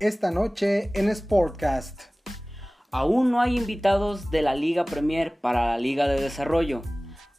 esta noche en Sportcast. Aún no hay invitados de la Liga Premier para la Liga de Desarrollo.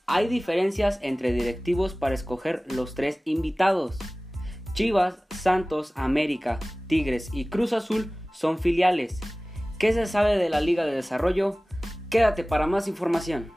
Hay diferencias entre directivos para escoger los tres invitados. Chivas, Santos, América, Tigres y Cruz Azul son filiales. ¿Qué se sabe de la Liga de Desarrollo? Quédate para más información.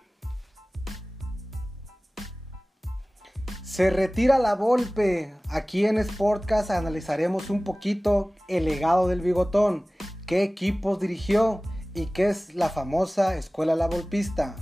Se retira la Volpe. Aquí en Sportcast analizaremos un poquito el legado del bigotón, qué equipos dirigió y qué es la famosa Escuela La Volpista.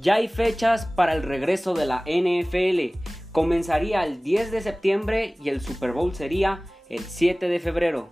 Ya hay fechas para el regreso de la NFL. Comenzaría el 10 de septiembre y el Super Bowl sería el 7 de febrero.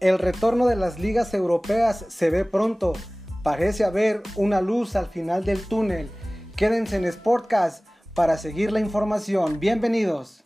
El retorno de las ligas europeas se ve pronto. Parece haber una luz al final del túnel. Quédense en Sportcast para seguir la información. Bienvenidos.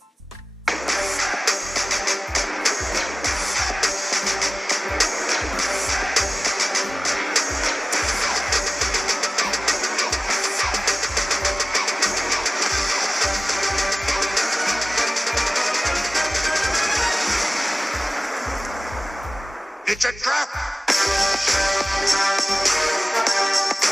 It's a trap.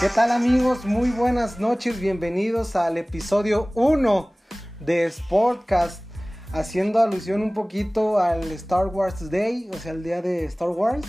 ¿Qué tal amigos? Muy buenas noches, bienvenidos al episodio 1 de Sportcast, haciendo alusión un poquito al Star Wars Day, o sea, el día de Star Wars,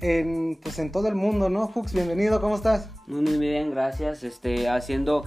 en, pues en todo el mundo, ¿no? Hux, bienvenido, ¿cómo estás? Muy, muy bien, gracias. Este, haciendo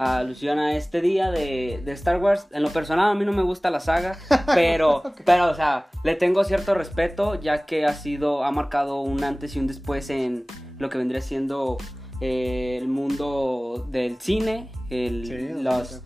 alusión a este día de, de Star Wars. En lo personal a mí no me gusta la saga, pero, pero, o sea, le tengo cierto respeto ya que ha sido, ha marcado un antes y un después en lo que vendría siendo eh, el mundo del cine, el, los,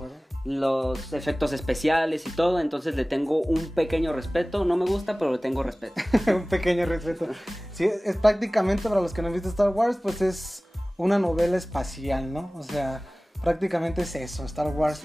los efectos especiales y todo, entonces le tengo un pequeño respeto, no me gusta, pero le tengo respeto. un pequeño respeto. Sí, es prácticamente para los que no han visto Star Wars, pues es una novela espacial, ¿no? O sea, prácticamente es eso, Star Wars.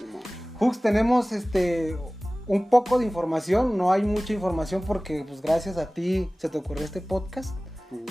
Hux, tenemos este un poco de información, no hay mucha información porque pues gracias a ti se te ocurrió este podcast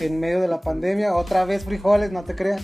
en medio de la pandemia, otra vez frijoles, no te creas.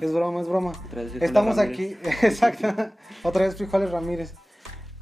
Es broma, es broma. Estamos aquí, exacto. Otra vez frijoles Ramírez.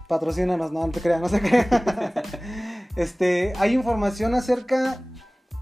Patrocínanos, no, no te creas, no se crea. Este, hay información acerca,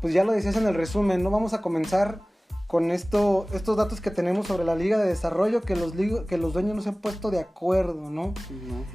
pues ya lo decías en el resumen, ¿no? Vamos a comenzar con esto, estos datos que tenemos sobre la Liga de Desarrollo, que los, que los dueños no se han puesto de acuerdo, ¿no?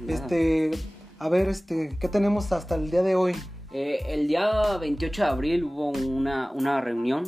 Este, a ver, este, ¿qué tenemos hasta el día de hoy? Eh, el día 28 de abril hubo una, una reunión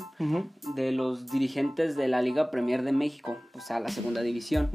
de los dirigentes de la Liga Premier de México, o sea, la segunda división.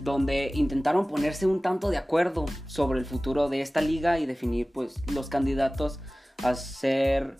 donde intentaron ponerse un tanto de acuerdo sobre el futuro de esta liga y definir pues los candidatos a ser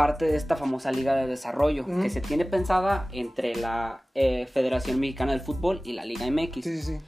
parte de esta famosa liga de desarrollo Ujú. que se tiene pensada entre la eh, Federación Mexicana del Fútbol y la Liga MX. Sí, sí, sí.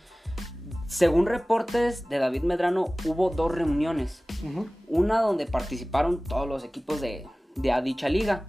Según reportes de David Medrano, hubo dos reuniones. Ujú. Una donde participaron todos los equipos de, de a dicha liga.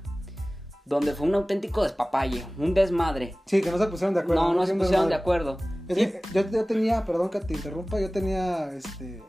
Donde fue un auténtico despapalle, un desmadre. Sí, que no se pusieron de acuerdo. no, no se Siempre pusieron mal. de acuerdo. Es Y- que yo, yo tenía, perdón que te interrumpa, yo tenía este,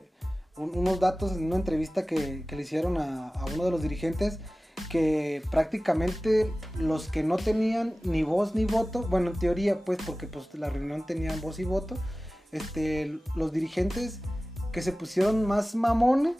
un- unos datos en una entrevista que, que le hicieron a, a uno de los dirigentes que prácticamente los que no tenían ni voz ni voto, bueno, en teoría pues porque pues la reunión tenían voz y voto, este, los dirigentes que se pusieron más mamones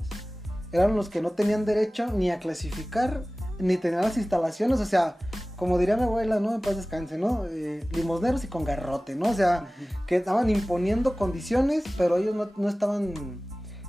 eran los que no tenían derecho ni a clasificar ni tenían las instalaciones, o sea, como diría mi abuela, ¿no? En paz descanse, ¿no? Eh, limosneros y con garrote, ¿no? O sea, que estaban imponiendo condiciones, pero ellos no, no estaban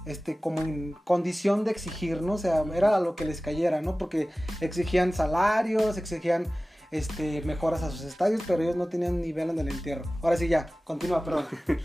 este, como en condición de exigir, ¿no? O sea, era a lo que les cayera, ¿no? Porque exigían salarios, exigían este, mejoras a sus estadios, pero ellos no tenían nivel en el entierro. Ahora sí, ya, continúa, perdón.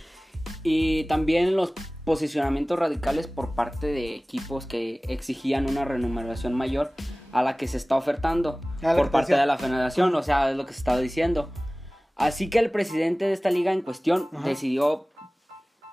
Y también los posicionamientos radicales por parte de equipos que exigían una remuneración mayor a la que se está ofertando por parte de la federación, o sea, es lo que se estaba diciendo. Así que el presidente de esta liga en cuestión Ajá. decidió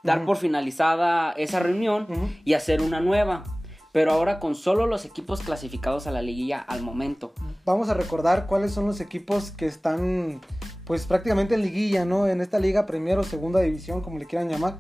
dar por finalizada esa reunión y hacer una nueva, pero ahora con solo los equipos clasificados a la liguilla al momento. Vamos a recordar cuáles son los equipos que están, pues prácticamente en liguilla, ¿no? En esta liga, primero o segunda división, como le quieran llamar.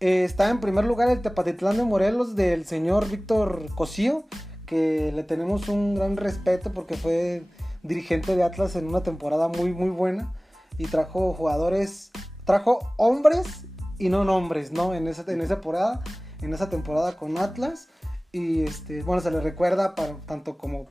Eh, está en primer lugar el Tepatitlán de Morelos del señor Víctor Cosío, que le tenemos un gran respeto porque fue dirigente de Atlas en una temporada muy, muy buena y trajo jugadores, trajo hombres y no nombres, ¿no? En esa, en esa temporada, en esa temporada con Atlas y este, bueno, se le recuerda para, tanto como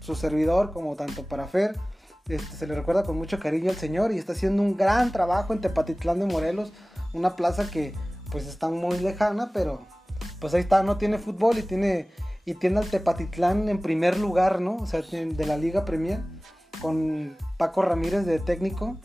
su servidor como tanto para Fer. Este, se le recuerda con mucho cariño al señor y está haciendo un gran trabajo en Tepatitlán de Morelos, una plaza que pues está muy lejana, pero pues ahí está, no tiene fútbol y tiene y tiene al Tepatitlán en primer lugar, ¿no? O sea, de la Liga Premier, con Paco Ramírez de técnico,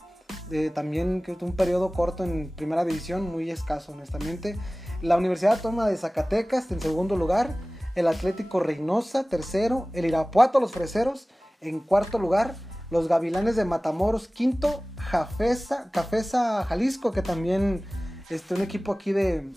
también que un periodo corto en primera división, muy escaso, honestamente. La Universidad Toma de Zacatecas en segundo lugar, el Atlético Reynosa tercero, el Irapuato Los Freseros en cuarto lugar, los Gavilanes de Matamoros quinto, Jafesa, Cafesa Jalisco, que también este, un equipo aquí de,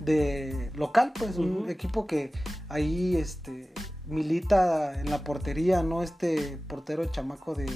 de local, pues un equipo que ahí este milita en la portería, ¿no? Este portero chamaco de,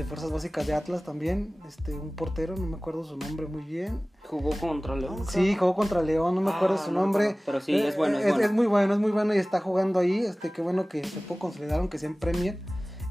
de Fuerzas Básicas de Atlas también, este un portero, no me acuerdo su nombre muy bien. Jugó contra León. Sí, jugó contra León, no me acuerdo Ah, su no, nombre. no, pero sí, es bueno, es es, bueno. es muy bueno, es muy bueno y está jugando ahí, este qué bueno que se pudo consolidar aunque sea en Premier.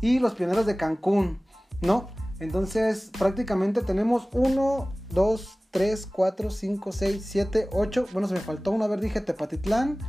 Y los pioneros de Cancún, ¿no? Entonces, prácticamente tenemos 1, 2, 3, 4, 5, 6, 7, 8. Bueno, se me faltó una vez, dije Tepatitlán.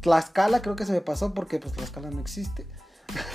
Tlaxcala, creo que se me pasó porque pues Tlaxcala no existe.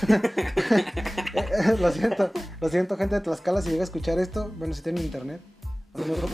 lo siento, lo siento, gente de Tlaxcala, si llega a escuchar esto, bueno, si tienen internet.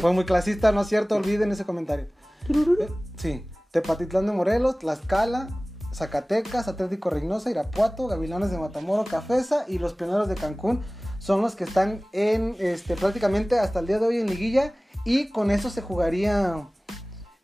Fue muy clasista, ¿no es cierto? Olviden ese comentario. Eh, Sí, Tepatitlán de Morelos, Tlaxcala, Zacatecas, Atlético Reynosa, Irapuato, Gavilanes de Matamoros, Cafesa y los Pioneros de Cancún son los que están en este prácticamente hasta el día de hoy en liguilla y con eso se jugaría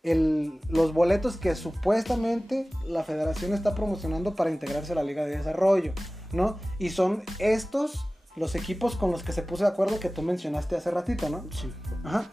el- los boletos que supuestamente la federación está promocionando para integrarse a la Liga de Desarrollo, ¿no? Y son estos los equipos con los que se puso de acuerdo que tú mencionaste hace ratito, ¿no? Sí. Ajá.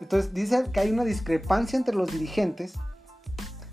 Entonces dicen que hay una discrepancia entre los dirigentes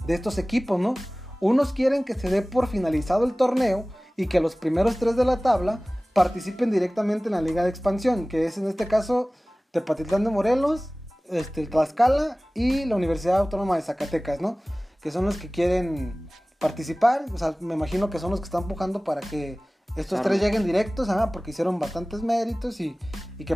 de estos equipos, ¿no? Unos quieren que se dé por finalizado el torneo y que los primeros tres de la tabla participen directamente en la liga de expansión, que es en este caso Tepatitlán de Morelos, este, Tlaxcala y la Universidad Autónoma de Zacatecas, ¿no? Que son los que quieren participar, o sea, me imagino que son los que están empujando para que estos Claro. tres lleguen directos, ajá, porque hicieron bastantes méritos y, y que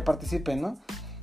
participen, ¿no?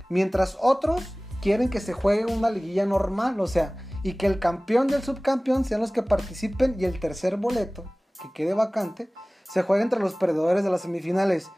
Mientras otros quieren que se juegue una liguilla normal, o sea, y que el campeón y el subcampeón sean los que participen y el tercer boleto, que quede vacante, se juegue entre los perdedores de las semifinales.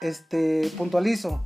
Este, puntualizo.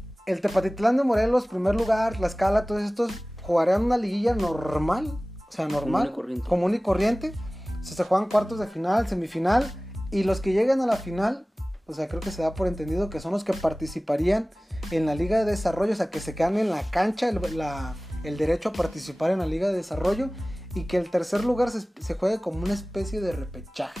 El Tepatitlán de Morelos, primer lugar, la escala, todos estos jugarán una liguilla normal, o sea, normal, Común y corriente. común y corriente. O sea, se juegan cuartos de final, semifinal, y los que lleguen a la final, o sea, creo que se da por entendido que son los que participarían en la Liga de Desarrollo, o sea, que se quedan en la cancha el, la- el derecho a participar en la Liga de Desarrollo y que el tercer lugar se, se juegue como una especie de repechaje,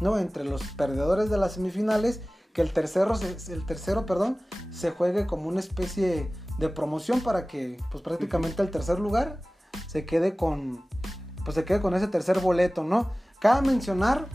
¿no? Entre los perdedores de las semifinales, que el tercero, el tercero, perdón, se juegue como una especie de promoción para que, pues prácticamente el tercer lugar se quede con, pues se quede con ese tercer boleto, ¿no? Cabe mencionar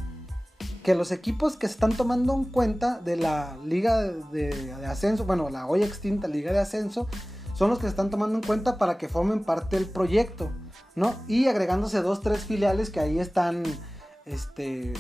que los equipos que se están tomando en cuenta de la liga de, de ascenso, bueno, la hoy extinta liga de ascenso, son los que se están tomando en cuenta para que formen parte del proyecto, ¿no? Y agregándose dos, tres filiales que ahí están, este,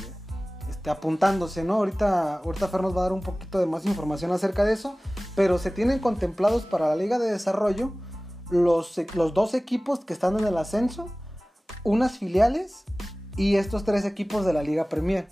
este, apuntándose, ¿no? Ahorita, ahorita Fer nos va a dar un poquito de más información acerca de eso, pero se tienen contemplados para la liga de desarrollo los, los dos equipos que están en el ascenso, unas filiales y estos tres equipos de la Liga Premier.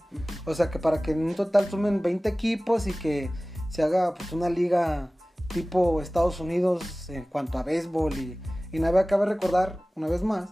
O sea que para que en un total sumen 20 equipos y que se haga pues, una liga tipo Estados Unidos en cuanto a béisbol y, y nada, cabe recordar una vez más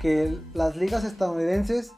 que las ligas estadounidenses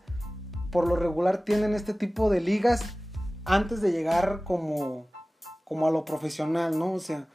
por lo regular tienen este tipo de ligas antes de llegar como, como a lo profesional, ¿no? O sea,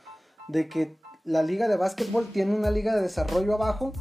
de que la liga de básquetbol tiene una liga de desarrollo abajo,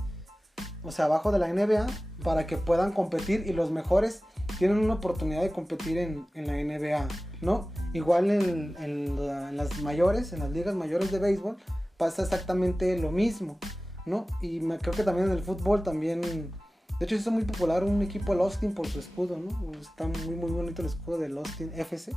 o sea, abajo de la NBA, para que puedan competir y los mejores tienen una oportunidad de competir en, en la NBA, ¿no? Igual en, en la- en las mayores, en las ligas mayores de béisbol, pasa exactamente lo mismo, ¿no? Y me, creo que también en el fútbol también, de hecho hizo muy popular un equipo el Austin por su escudo, ¿no? Está muy muy bonito el escudo del Austin FC.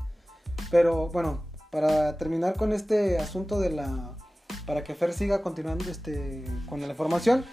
Pero bueno, para terminar con este asunto de la... Para que Fer siga continuando este, con la información,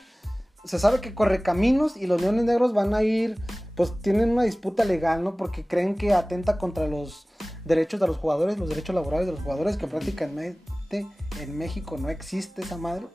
se sabe que Correcaminos y los Leones Negros van a ir, pues tienen una disputa legal, ¿no? Porque creen que atenta contra los derechos de los jugadores, los derechos laborales de los jugadores, que prácticamente en México no existe esa madre.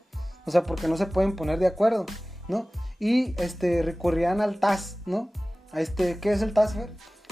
O sea, porque no se pueden poner de acuerdo, ¿no? Y este recurrían al TAS, ¿no? A este, ¿qué es el TAS, Fer?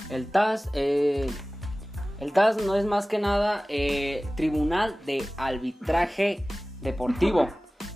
El TAS, eh, el TAS no es más que nada eh, Tribunal de Arbitraje Deportivo.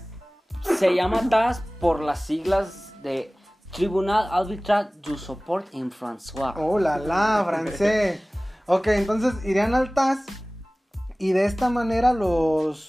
Se llama TAS por las siglas de Tribunal Arbitrage du Support en François. Oh, la la, francés. ok, entonces irían al TAS y de esta manera los,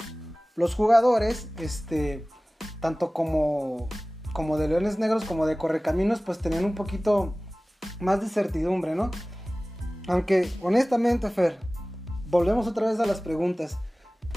los jugadores, este, tanto como, como de Leones Negros como de Correcaminos, pues tenían un poquito más de certidumbre, ¿no? Aunque, honestamente, Fer, volvemos otra vez a las preguntas.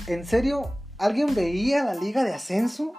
¿En serio alguien veía la liga de ascenso?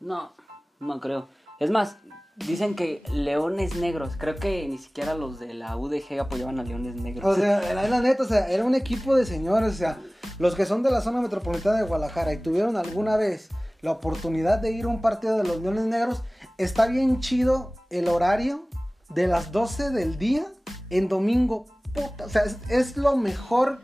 No, no creo. Es más, dicen que Leones Negros, creo que ni siquiera los de la UDG apoyaban a Leones Negros. O sea, la, la neta, o sea, era un equipo de señores, o sea, los que son de la zona metropolitana de Guadalajara y tuvieron alguna vez la oportunidad de ir a un partido de los Leones Negros, está bien chido el horario de las 12 del día en domingo. Puta, o sea, es, lo mejor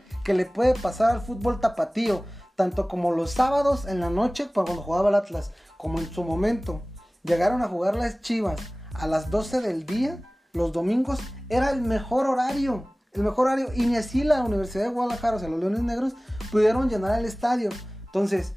que le puede pasar al fútbol tapatío. Tanto como los sábados en la noche, cuando jugaba el Atlas, como en su momento. Llegaron a jugar las Chivas a las 12 del día, los domingos, era el mejor horario. El mejor horario. Y ni así la Universidad de Guadalajara, o sea, los Leones Negros, pudieron llenar el estadio. Entonces,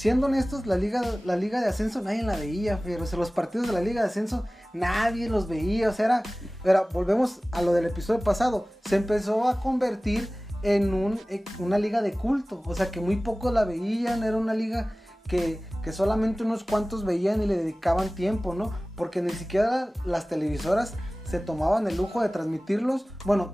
siendo honestos, la liga, la liga de ascenso nadie la veía, pero o sea, los partidos de la liga de ascenso nadie los veía, o sea, era, era, volvemos a lo del episodio pasado, se empezó a convertir en un, una liga de culto, o sea, que muy pocos la veían, era una liga que, que solamente unos cuantos veían y le dedicaban tiempo, ¿no? Porque ni siquiera las televisoras se tomaban el lujo de transmitirlos, bueno,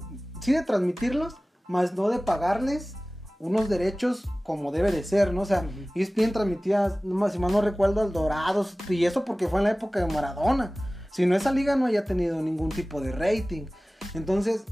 sí de transmitirlos, más no de pagarles unos derechos como debe de ser, ¿no? O sea, y es bien transmitía, si mal no recuerdo, al Dorados, y eso porque fue en la época de Maradona. Si no, esa liga no haya tenido ningún tipo de rating. Entonces,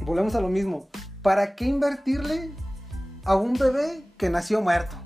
volvemos a lo mismo. ¿Para qué invertirle a un bebé que nació muerto?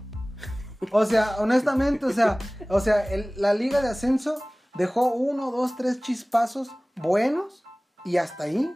O sea, honestamente, o sea, o sea, el- la liga de ascenso dejó uno, dos, tres chispazos buenos y hasta ahí.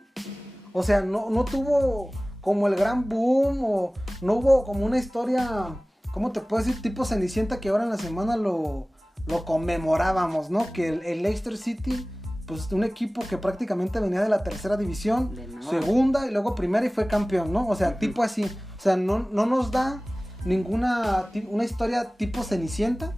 O sea, no, no tuvo como el gran boom o no hubo como una historia, ¿cómo te puedo decir? Tipo Cenicienta que ahora en la semana lo, lo conmemorábamos, ¿no? Que el, el Leicester City, pues un equipo que prácticamente venía de la tercera división, segunda y luego primera y fue campeón, ¿no? O sea, tipo así. O sea, no, no nos da ninguna una historia tipo Cenicienta,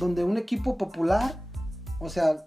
donde un equipo popular, o sea,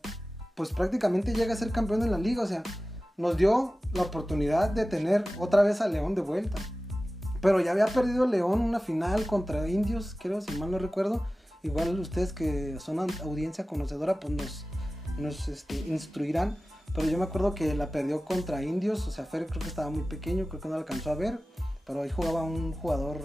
pues prácticamente llega a ser campeón de la liga, o sea, nos dio la oportunidad de tener otra vez a León de vuelta. Pero ya había perdido León una final contra Indios, creo, si mal no recuerdo. Igual ustedes que son au- audiencia conocedora, pues nos, nos este, instruirán. Pero yo me acuerdo que la perdió contra Indios, o sea, Fer creo que estaba muy pequeño, creo que no la alcanzó a ver. Pero ahí jugaba un jugador,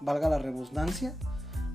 valga la redundancia,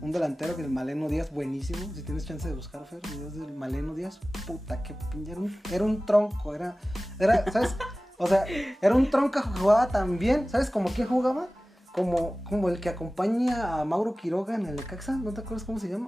un delantero que es el Maleno Díaz, buenísimo. Si tienes chance de buscar, Fer, videos del Maleno Díaz, puta, que era un, era un tronco, era, era, ¿sabes? O sea, era un tronco que jugaba tan bien, ¿sabes? Como quién jugaba? Como, como el que acompaña a Mauro Quiroga en el Necaxa, ¿no te acuerdas cómo se llama?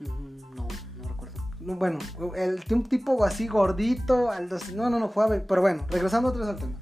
Mm, No, no recuerdo. No, Bueno, el, un tipo así gordito, al no, no, no, jugaba, pero bueno, regresando otra vez al tema.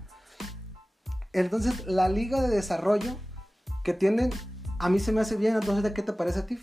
Entonces, la liga de desarrollo que tienen, a mí se me hace bien, entonces, ¿de qué te parece a ti?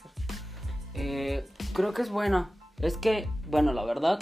Eh, creo que es buena. Es que, bueno, la verdad,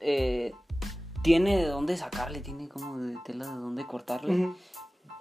eh, tiene de dónde sacarle, tiene como de tela de dónde cortarle.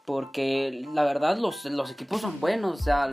Porque la verdad los, los equipos son buenos, o sea,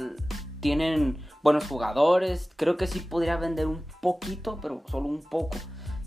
tienen buenos jugadores. Creo que sí podría vender un poquito, pero solo un poco.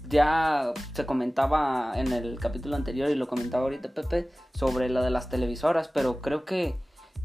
Ya se comentaba en el capítulo anterior y lo comentaba ahorita Pepe sobre la de las televisoras, pero creo que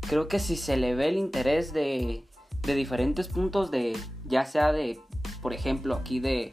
creo que si se le ve el interés de, de diferentes puntos de ya sea de por ejemplo aquí de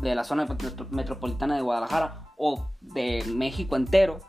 de la zona metro- metropolitana de Guadalajara o de México entero,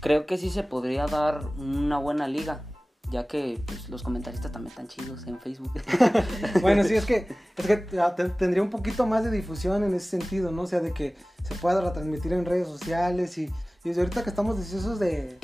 creo que sí se podría dar una buena liga, ya que pues, los comentaristas también están chidos en Facebook. Bueno, sí, es que, es que ah, te- tendría un poquito más de difusión en ese sentido, ¿no? O sea, de que se pueda retransmitir en redes sociales y, y desde ahorita que estamos deseosos de,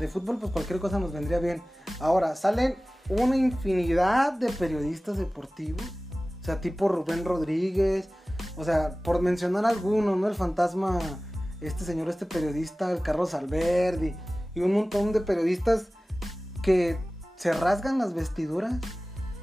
de fútbol, pues cualquier cosa nos vendría bien. Ahora, salen una infinidad de periodistas deportivos. O sea, tipo Rubén Rodríguez, o sea, por mencionar algunos, ¿no? El fantasma, este señor, este periodista, el Carlos Alberdi, y un montón de periodistas que se rasgan las vestiduras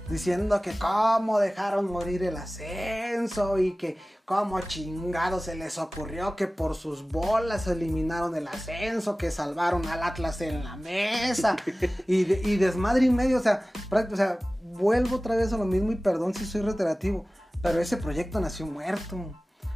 diciendo que cómo dejaron morir el ascenso y que cómo chingado se les ocurrió que por sus bolas eliminaron el ascenso, que salvaron al Atlas en la mesa y, desmadre y medio, o sea, o sea, vuelvo otra vez a lo mismo y perdón si soy reiterativo, pero ese proyecto nació muerto.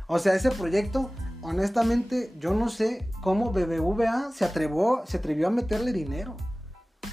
O sea, ese proyecto, honestamente, yo no sé cómo BBVA se se atrevió a meterle dinero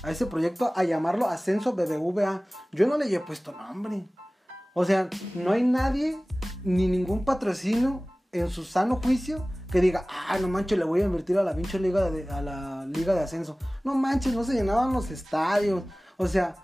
a ese proyecto a llamarlo Ascenso BBVA. Yo no le he puesto nombre. O sea, no hay nadie ni ningún patrocinio en su sano juicio que diga, ah, no manches, le voy a invertir a la pinche liga de, a la liga de ascenso. No manches, no se llenaban los estadios. O sea,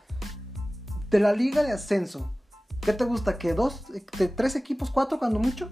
de la liga de ascenso, ¿qué te gusta? ¿Que dos, de tres equipos, cuatro cuando mucho?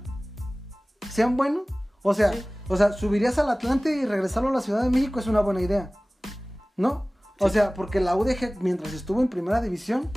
¿Sean buenos? O sea, o sea, subirías al Atlante y regresarlo a la Ciudad de México es una buena idea. ¿No? O sea, porque la UDG mientras estuvo en primera división,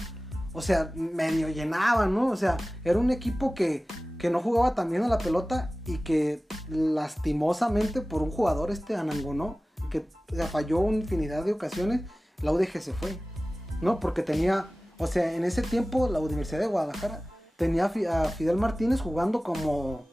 o sea, medio llenaba, ¿no? O sea, era un equipo que, que no jugaba tan bien a la pelota y que lastimosamente por un jugador este Anangonó, que falló una infinidad de ocasiones, la UDG se fue, ¿no? Porque tenía, o sea, en ese tiempo la Universidad de Guadalajara tenía a Fidel Martínez jugando como...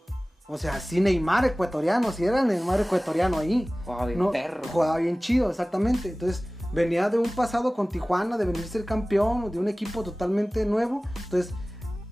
O sea, sí Neymar ecuatoriano, si era Neymar ecuatoriano ahí. Jugaba bien perro. Jugaba bien chido, exactamente. Entonces, venía de un pasado con Tijuana, de venir a ser campeón, de un equipo totalmente nuevo. Entonces,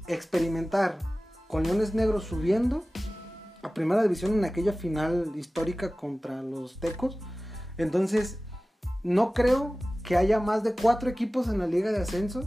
experimentar con Leones Negros subiendo a primera división en aquella final histórica contra los Tecos. Entonces, no creo que haya más de cuatro equipos en la liga de ascenso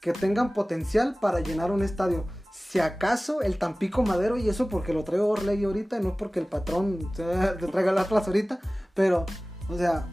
que tengan potencial para llenar un estadio. Si acaso el Tampico Madero, y eso porque lo traigo Orley ahorita, no porque el patrón te traiga la plaza ahorita, pero, o sea,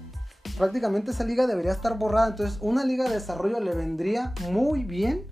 prácticamente esa liga debería estar borrada. Entonces, una liga de desarrollo le vendría muy bien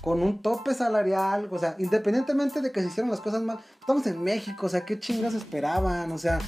con un tope salarial, o sea, independientemente de que se hicieron las cosas mal, estamos en México, o sea, ¿qué chingas esperaban? O sea,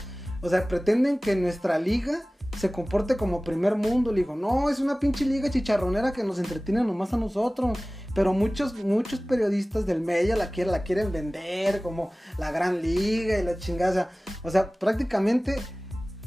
o sea, pretenden que nuestra liga se comporte como primer mundo. Le digo, no, es una pinche liga chicharronera que nos entretiene nomás a nosotros. Pero muchos, muchos periodistas del medio la quieren, la quieren vender como la gran liga y la chingada. O sea, prácticamente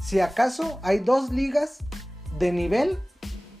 si acaso hay dos ligas de nivel,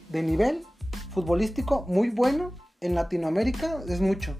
de nivel futbolístico muy bueno en Latinoamérica, es mucho.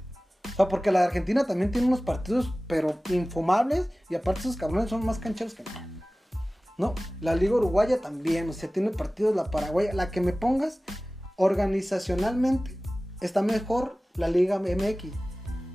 O sea, porque la de Argentina también tiene unos partidos, pero infumables, y aparte esos cabrones son más cancheros que nada. ¿No? La Liga Uruguaya también, o sea, tiene partidos, la Paraguaya, la que me pongas, organizacionalmente está mejor la Liga MX.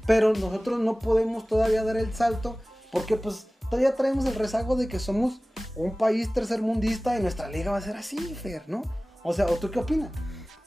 Pero nosotros no podemos todavía dar el salto, porque pues todavía traemos el rezago de que somos un país tercermundista y nuestra liga va a ser así, Fer, ¿no? O sea, ¿o tú qué opinas?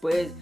Pues,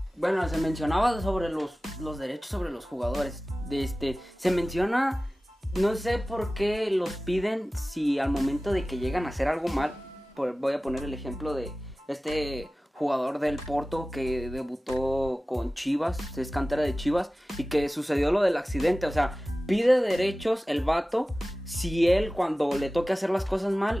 bueno, se mencionaba sobre los, los derechos sobre los jugadores. De este, se menciona, no sé por qué los piden si al momento de que llegan a hacer algo mal, voy a poner el ejemplo de este jugador del Porto que debutó con Chivas, es cantera de Chivas, y que sucedió lo del accidente, o sea, pide derechos el vato si él cuando le toque hacer las cosas mal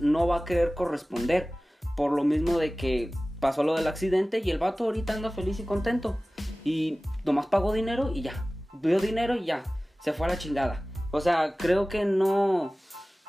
no va a querer corresponder. Por lo mismo de que pasó lo del accidente y el vato ahorita anda feliz y contento. Y nomás pagó dinero y ya. Vio dinero y ya. Se fue a la chingada. O sea, creo que no,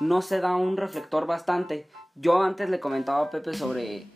no se da un reflector bastante. Yo antes le comentaba a Pepe sobre,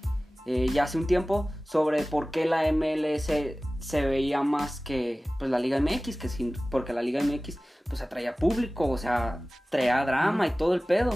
eh, ya hace un tiempo, sobre por qué la MLS se veía más que pues, la Liga MX, que sin, porque la Liga MX pues atraía público, o sea, traía drama y todo el pedo.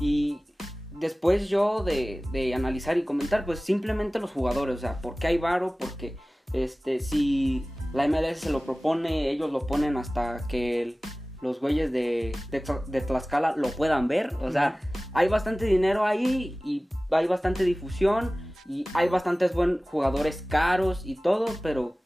Y después yo de, de, analizar y comentar, pues simplemente los jugadores, o sea, ¿por qué hay varo? Porque este, si la MLS se lo propone, ellos lo ponen hasta que los güeyes de, de, Tlaxcala lo puedan ver, o sea, hay bastante dinero ahí y hay bastante difusión y hay bastantes buenos jugadores caros y todo, pero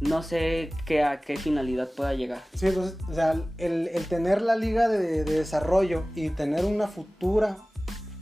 no sé qué, a qué finalidad pueda llegar. Sí, entonces, o sea, el, tener la liga de, desarrollo y tener una futura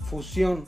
fusión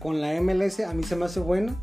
con la MLS a mí se me hace bueno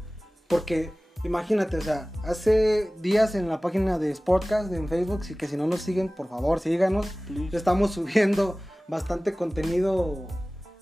porque imagínate, o sea, hace días en la página de Sportcast en Facebook, que si no nos siguen, por favor, síganos. Estamos subiendo bastante contenido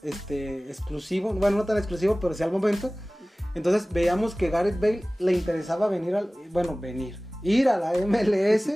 este exclusivo, bueno, no tan exclusivo, pero sí al momento. Entonces veíamos que Gareth Bale le interesaba venir al, bueno, venir, ir a la MLS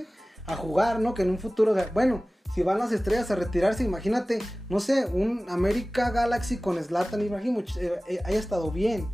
a jugar, ¿no? Que en un futuro, bueno, si van las estrellas a retirarse, imagínate, no sé, un América Galaxy con Zlatan Ibrahimovic eh, eh, haya estado bien.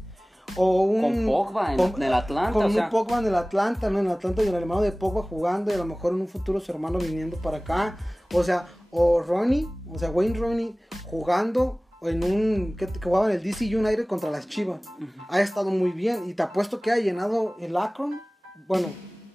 O un, con Pogba en, el Atlanta. Con un Pogba en el Atlanta, ¿no? En Atlanta y el hermano de Pogba jugando y a lo mejor en un futuro su hermano viniendo para acá. O sea, o Ronnie, o sea, Wayne Ronnie jugando en un que, jugaba en el DC United contra las Chivas. Ha estado muy bien y te apuesto que ha llenado el Akron. Bueno,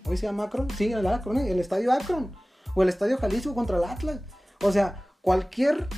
hoy se llama Akron. Sí, el Akron, ¿eh? el estadio Akron. O el estadio Jalisco contra el Atlas. O sea, cualquier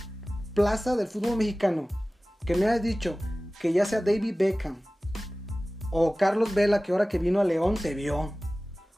plaza del fútbol mexicano que me hayas dicho que ya sea David Beckham o Carlos Vela, que ahora que vino a León se vio.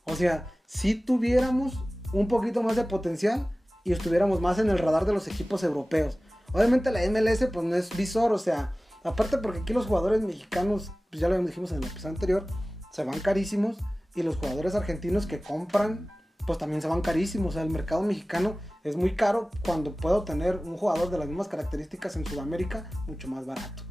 O sea, si tuviéramos un poquito más de potencial y estuviéramos más en el radar de los equipos europeos. Obviamente la MLS pues no es visor, o sea, aparte porque aquí los jugadores mexicanos, pues ya lo dijimos en el episodio anterior, se van carísimos y los jugadores argentinos que compran pues también se van carísimos, o sea, el mercado mexicano es muy caro cuando puedo tener un jugador de las mismas características en Sudamérica mucho más barato.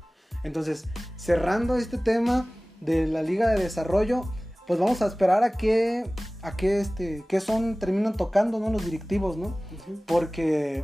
Entonces, cerrando este tema de la Liga de Desarrollo, pues vamos a esperar a que a que este que son terminan tocando, ¿no? los directivos, ¿no? Porque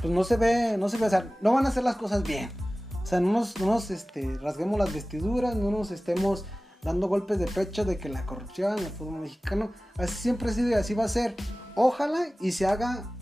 pues no se ve, no se ve, o sea, no van a hacer las cosas bien. O sea, no nos, no nos este, rasguemos las vestiduras, no nos estemos dando golpes de pecho de que la corrupción, el fútbol mexicano, así siempre ha sido y así va a ser. Ojalá y se haga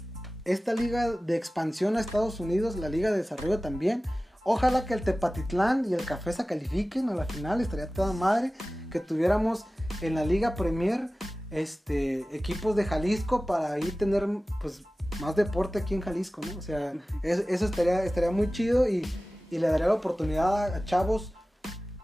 esta liga de expansión a Estados Unidos, la liga de desarrollo también. Ojalá que el Tepatitlán y el Café se califiquen a la final, estaría toda madre que tuviéramos en la Liga Premier este equipos de Jalisco para ahí tener pues más deporte aquí en Jalisco, ¿no? O sea, eso, estaría, estaría muy chido y, le daría la oportunidad a, chavos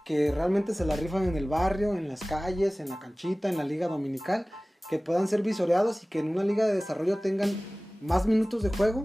que realmente se la rifan en el barrio, en las calles, en la canchita, en la liga dominical, que puedan ser visoreados y que en una liga de desarrollo tengan más minutos de juego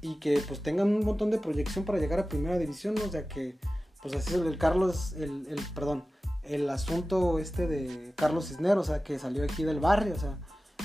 y que pues tengan un montón de proyección para llegar a primera división, ¿no? o sea que pues así es el Carlos, el, el, perdón, el asunto este de Carlos Cisneros, o sea que salió aquí del barrio, o sea,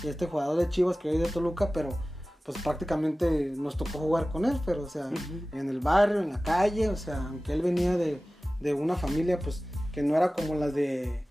y este jugador de Chivas que hoy de Toluca, pero pues prácticamente nos tocó jugar con él, pero o sea, en el barrio, en la calle, o sea, aunque él venía de, de una familia pues que no era como las de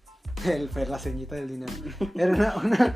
el la ceñita del dinero. Era una, una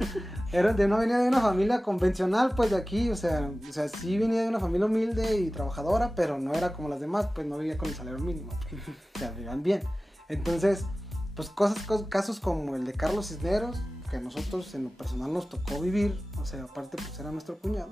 era de, no venía de una familia convencional, pues de aquí, o sea, o sea, sí venía de una familia humilde y trabajadora, pero no era como las demás, pues no vivía con el salario mínimo, pues, o sea, vivían bien. Entonces, pues cosas, casos como el de Carlos Cisneros, que a nosotros en lo personal nos tocó vivir, o sea, aparte pues era nuestro cuñado,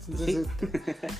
entonces, este,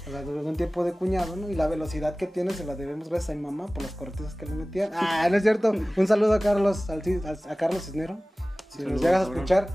o sea, durante un tiempo de cuñado, ¿no? Y la velocidad que tiene se la debemos gracias a mi mamá por las cortezas que le metían. Ah, no es cierto, un saludo a Carlos, a, Carlos Cisnero, si nos llegas a escuchar,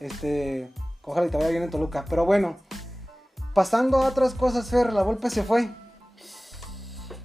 este, ojalá y te vaya bien en Toluca, pero bueno, pasando a otras cosas, Fer, la golpe se fue.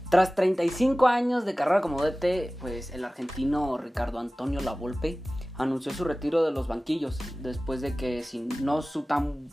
Tras 35 años de carrera como DT, pues el argentino Ricardo Antonio Lavolpe anunció su retiro de los banquillos después de que sin no su tan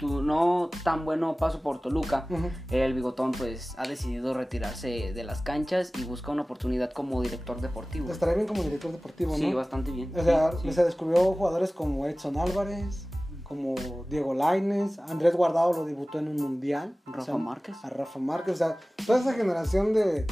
no tan bueno paso por Toluca, el bigotón pues ha decidido retirarse de las canchas y busca una oportunidad como director deportivo. Estaría bien como director deportivo, ¿no? Sí, bastante bien. O sea, se descubrió jugadores como Edson Álvarez, como Diego Laines, Andrés Guardado lo debutó en un mundial. Rafa Márquez. A Rafa Márquez, o sea, toda esa generación de,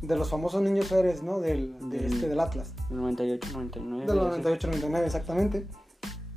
de los famosos niños Eres, ¿no? Del, este, del Atlas. Del 98, 99. Del 98, 99, exactamente.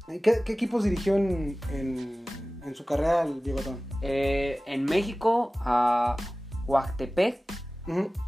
¿Qué, qué equipos dirigió en, en, en, su carrera el Bigotón? Eh, en México, a Huastepec,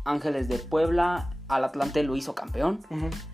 Ángeles de Puebla, al Atlante lo hizo campeón.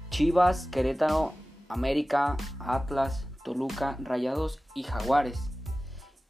Chivas, Querétaro, América, Atlas, Toluca, Rayados y Jaguares.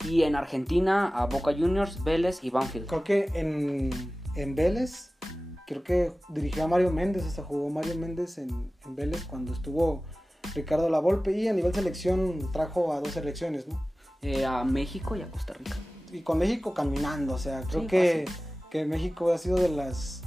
Y en Argentina, a Boca Juniors, Vélez y Banfield. Creo que en, en Vélez creo que dirigió a Mario Méndez, hasta jugó Mario Méndez en, Vélez cuando estuvo Ricardo Lavolpe y a nivel selección trajo a dos selecciones, ¿no? Eh, a México y a Costa Rica. Y con México caminando, o sea, creo que, que, México ha sido de las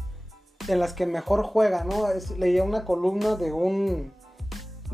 en las que mejor juega, ¿no? leía una columna de un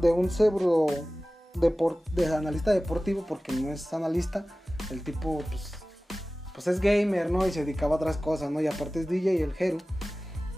de un cebro de analista deportivo porque no es analista, el tipo pues, pues es gamer, ¿no? Y se dedicaba a otras cosas, ¿no? Y aparte es DJ y el Jeru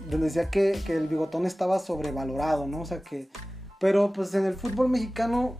donde decía que, el bigotón estaba sobrevalorado, ¿no? O sea que... Pero pues en el fútbol mexicano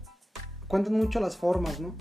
cuentan mucho las formas, ¿no?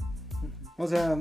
O sea,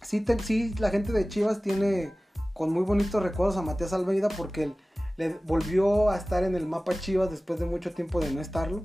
sí, sí la gente de Chivas tiene con muy bonitos recuerdos a Matías Almeida porque le volvió a estar en el mapa Chivas después de mucho tiempo de no estarlo.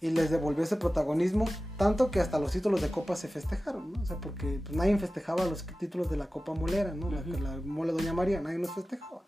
Y les devolvió ese protagonismo, tanto que hasta los títulos de Copa se festejaron, ¿no? O sea, porque pues, nadie festejaba los títulos de la Copa Molera, ¿no? la, la, mole Doña María, nadie nos festejaba.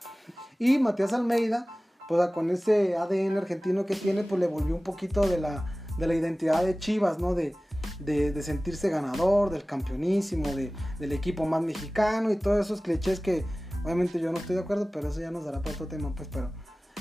Y Matías Almeida, pues con ese ADN argentino que tiene, pues le volvió un poquito de la, de la identidad de Chivas, ¿no? De, de, de sentirse ganador, del campeonísimo, de, del equipo más mexicano y todos esos clichés que obviamente yo no estoy de acuerdo, pero eso ya nos dará para otro tema, pues, pero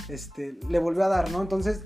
este, le volvió a dar, ¿no? Entonces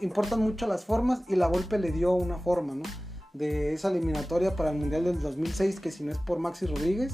importan mucho las formas y la golpe le dio una forma, ¿no? De esa eliminatoria para el Mundial del 2006, que si no es por Maxi Rodríguez,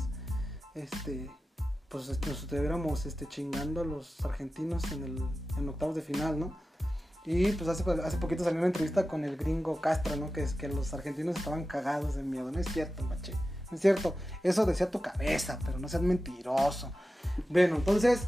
este, pues nos estuviéramos este, chingando a los argentinos en, el, en octavos de final, ¿no? Y pues hace, hace poquito salió una entrevista con el gringo Castro, ¿no? Que es que los argentinos estaban cagados de miedo. No es cierto, maché. No es cierto. Eso decía tu cabeza, pero no seas mentiroso. Bueno, entonces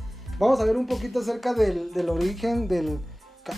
vamos a ver un poquito acerca del, del origen del...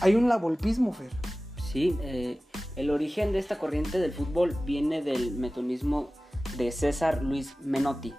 Hay un lavolpismo, Fer. Sí, eh, el origen de esta corriente del fútbol viene del metonismo de César Luis Menotti.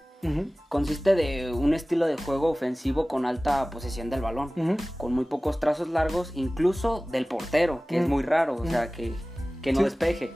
Consiste de un estilo de juego ofensivo con alta posesión del balón, con muy pocos trazos largos, incluso del portero, que es muy raro, o sea, que, que no despeje.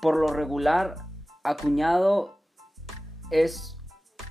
Por lo regular, acuñado es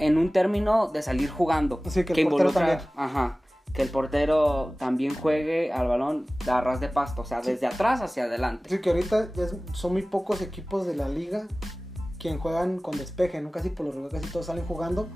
en un término de salir jugando. que, el portero también. Ajá. Que el portero también juegue al balón a ras de pasto, o sea, desde atrás hacia adelante. Sí, que ahorita son muy pocos equipos de la liga quien juegan con despeje, ¿no? Casi por lo regular, casi todos salen jugando,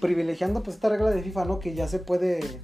privilegiando pues esta regla de FIFA, ¿no? Que ya se puede,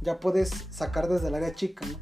ya puedes sacar desde el área chica, ¿no?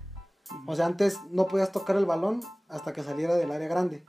O sea, antes no podías tocar el balón hasta que saliera del área grande.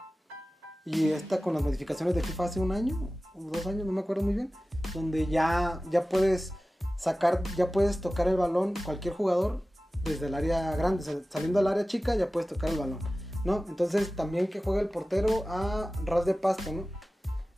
Y esta con las modificaciones de FIFA hace un año, o dos años, no me acuerdo muy bien, donde ya, ya puedes sacar, ya puedes tocar el balón cualquier jugador desde el área grande, saliendo al área chica ya puedes tocar el balón, ¿no? Entonces también que juega el portero a ras de pasto, ¿no?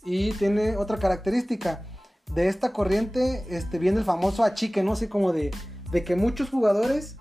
Y tiene otra característica, de esta corriente este, viene el famoso achique, ¿no? Así como de, de que muchos jugadores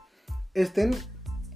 estén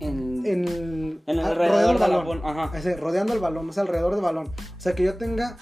en, en, el alrededor del balón, Ajá. rodeando el balón, o sea, alrededor del balón. O sea, que yo tenga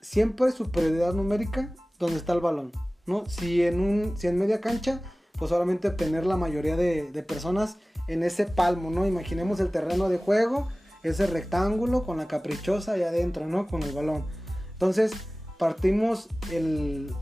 siempre superioridad numérica donde está el balón, ¿no? Si en, un, si en media cancha, pues solamente tener la mayoría de, personas en ese palmo, ¿no? Imaginemos el terreno de juego, ese rectángulo con la caprichosa ahí adentro, ¿no? Con el balón. Entonces, partimos el,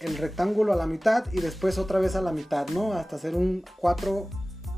el rectángulo a la mitad y después otra vez a la mitad, ¿no? Hasta hacer un cuatro,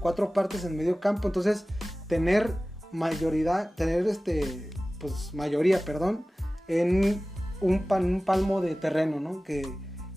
cuatro partes en medio campo. Entonces, tener mayoría, tener este, pues mayoría, perdón, en un, un palmo de terreno, ¿no? Que,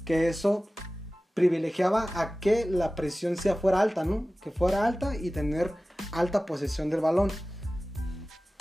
que eso privilegiaba a que la presión sea fuera alta, ¿no? Que fuera alta y tener alta posesión del balón.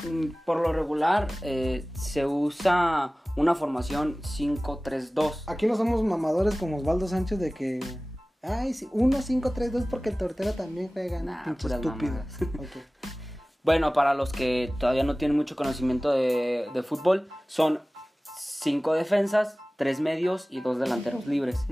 Mm, por lo regular eh, se usa una formación 5-3-2. Aquí no somos mamadores como Osvaldo Sánchez de que... Ay, sí, 1-5-3-2 porque el tortero también juega. Nah, estúpido. Bueno, para los que todavía no tienen mucho conocimiento de, de fútbol, son cinco defensas, tres medios y dos delanteros libres.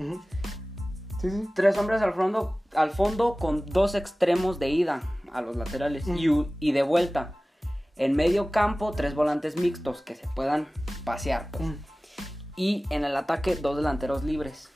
Tres hombres al fondo, al fondo con dos extremos de ida a los laterales y, de vuelta. En medio campo, tres volantes mixtos que se puedan pasear. Pues. Y en el ataque, dos delanteros libres.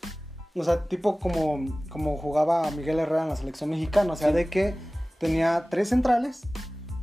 O sea, tipo como, como jugaba Miguel Herrera en la selección mexicana. O sea, de que tenía tres centrales,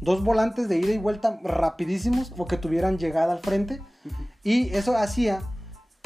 dos volantes de ida y vuelta rapidísimos o que tuvieran llegada al frente. Y eso hacía,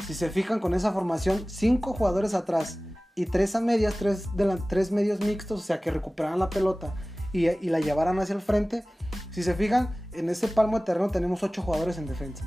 si se fijan con esa formación, cinco jugadores atrás y tres a medias, tres, de tres medios mixtos, o sea que recuperaran la pelota y, y, la llevaran hacia el frente. Si se fijan, en ese palmo de terreno tenemos ocho jugadores en defensa,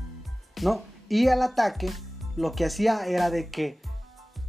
¿no? Y al ataque, lo que hacía era de que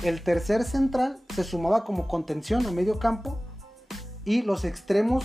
el tercer central se sumaba como contención a medio campo y los extremos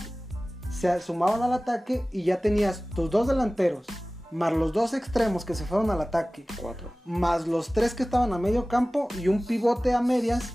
se sumaban al ataque y ya tenías tus dos delanteros, más los dos extremos que se fueron al ataque, Cuatro. más los tres que estaban a medio campo y un pivote a medias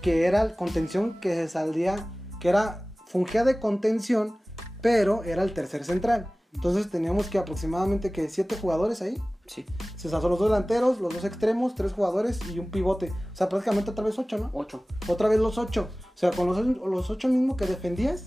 que era contención que se saldría, que era, fungía de contención, pero era el tercer central. Entonces teníamos que aproximadamente que siete jugadores ahí. Sí. Se son los dos delanteros, los dos extremos, tres jugadores y un pivote. O sea, prácticamente otra vez ocho, ¿no? Ocho. Otra vez los ocho. O sea, con los, los ocho mismos que defendías,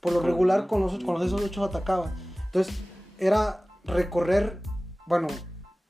por lo regular con los, con los esos ocho atacaban. Entonces, era recorrer, bueno,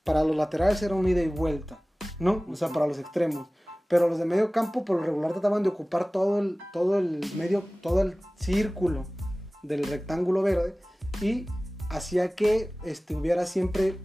para los laterales era un ida y vuelta, ¿no? O sea, para los extremos. Pero los de medio campo, por lo regular, trataban de ocupar todo el, todo el medio, todo el círculo del rectángulo verde y hacía que este, hubiera siempre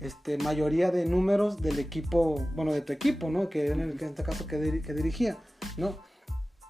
este, mayoría de números del equipo, bueno, de tu equipo, ¿no? Que en, el, en este caso que, que dirigía, ¿no?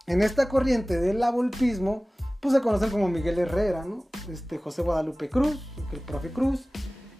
En esta corriente del abolpismo, pues se conocen como Miguel Herrera, ¿no? Este, José Guadalupe Cruz, el profe Cruz,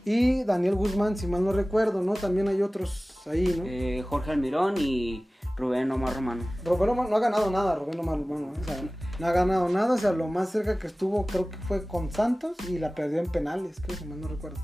y Daniel Guzmán, si mal no recuerdo, ¿no? También hay otros ahí, ¿no? Eh, Jorge Almirón y Rubén Omar Romano. Rubén Omar no ha ganado nada, Rubén Omar Romano, ¿eh? o sea, no ha ganado nada, o sea, lo más cerca que estuvo creo que fue con Santos y la perdió en penales, creo, si mal no recuerdo.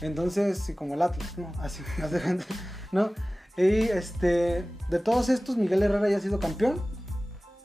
Entonces, como el Atlas, ¿no? Así, ¿no? Y este, de todos estos, Miguel Herrera ya ha sido campeón,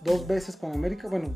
dos veces con América, bueno,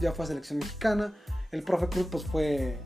ya fue a selección mexicana, el profe Cruz pues fue...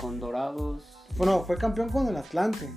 con Dorados. Bueno, fue campeón con el Atlante.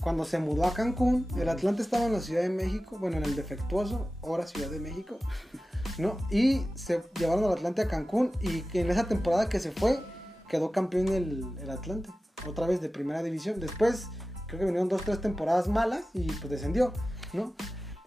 Cuando se mudó a Cancún, el Atlante estaba en la Ciudad de México, bueno, en el defectuoso, ahora Ciudad de México, ¿no? Y se llevaron al Atlante a Cancún y en esa temporada que se fue, quedó campeón el, el Atlante, otra vez de primera división. Después, creo que vinieron dos, tres temporadas malas y pues descendió, ¿no?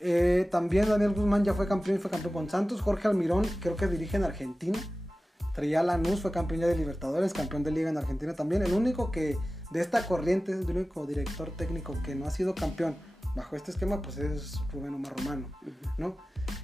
Eh, también Daniel Guzmán ya fue campeón y fue campeón con Santos. Jorge Almirón creo que dirige en Argentina. Traía Lanús, fue campeón ya de Libertadores, campeón de Liga en Argentina también. El único que de esta corriente, el único director técnico que no ha sido campeón bajo este esquema, pues es Rubén Omar Romano, ¿no?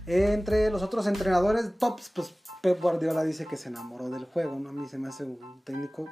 Entre los otros entrenadores tops, pues Pep Guardiola dice que se enamoró del juego, ¿no? A mí se me hace un técnico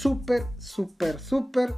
súper, súper, súper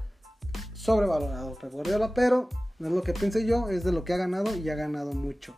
sobrevalorado Pep Guardiola, pero no es lo que piense yo, es de lo que ha ganado y ha ganado mucho.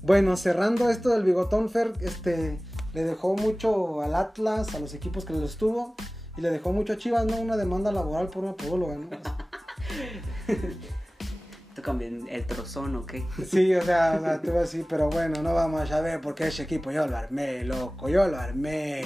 Bueno, cerrando esto del bigotón, Fer, este, le dejó mucho al Atlas, a los equipos que le estuvo, y le dejó mucho a Chivas, ¿no? Una demanda laboral por una podóloga, ¿no? Tú también el trozón, ¿ok? Sí, o sea, o sea, te voy a decir, pero bueno, no vamos a ver porque ese equipo yo lo armé, loco, yo lo armé.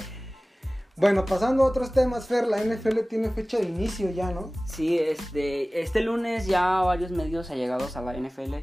Bueno, pasando a otros temas, Fer, la NFL tiene fecha de inicio ya, ¿no? Sí, este, este lunes ya varios medios allegados a la NFL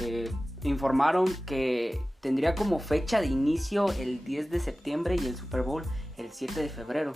eh, informaron que tendría como fecha de inicio el 10 de septiembre y el Super Bowl el 7 de febrero.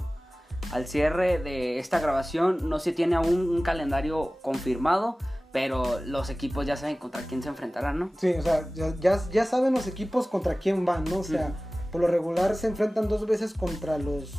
Al cierre de esta grabación no se tiene aún un calendario confirmado, pero los equipos ya saben contra quién se enfrentarán, ¿no? Sí, o sea, ya, ya, saben los equipos contra quién van, ¿no? O sea, por lo regular se enfrentan dos veces contra los,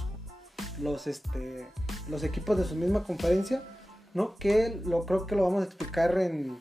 los, este, los equipos de su misma conferencia, ¿no? Que lo creo que lo vamos a explicar en,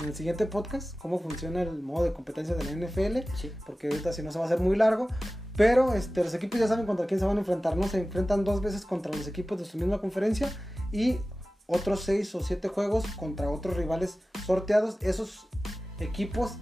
en el siguiente podcast, cómo funciona el modo de competencia de la NFL, Sí. porque ahorita si no se va a hacer muy largo, pero este, los equipos ya saben contra quién se van a enfrentar, ¿no? Se enfrentan dos veces contra los equipos de su misma conferencia y otros seis o siete juegos contra otros rivales sorteados. Esos equipos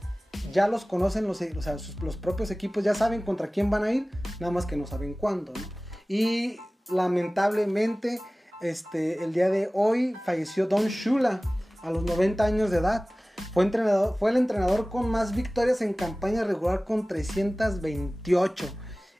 ya los conocen, los, o sea, sus- los propios equipos ya saben contra quién van a ir, nada más que no saben cuándo, ¿no? Y lamentablemente, este, el día de hoy falleció Don Shula a los 90 años de edad. Fue, entrenador, fue el entrenador con más victorias en campaña regular con 328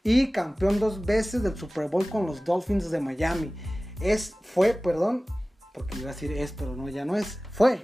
y campeón dos veces del Super Bowl con los Dolphins de Miami. Es, fue, perdón, porque iba a decir es, pero no, ya no es, fue.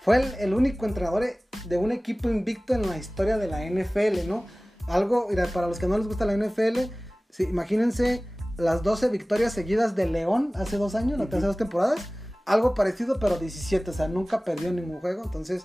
Fue el, el único entrenador de un equipo invicto en la historia de la NFL, ¿no? Algo, mira, para los que no les gusta la NFL, imagínense las 12 victorias seguidas de León hace dos años, las terceras temporadas. Algo parecido, pero 17, o sea, nunca perdió ningún juego. Entonces,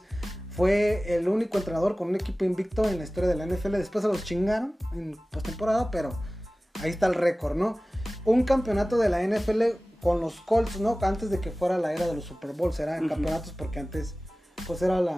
fue el único entrenador con un equipo invicto en la historia de la NFL. Después se los chingaron en postemporada, pero ahí está el récord, ¿no? Un campeonato de la NFL con los Colts, ¿no? Antes de que fuera la era de los Super Bowls, eran campeonatos porque antes pues era la,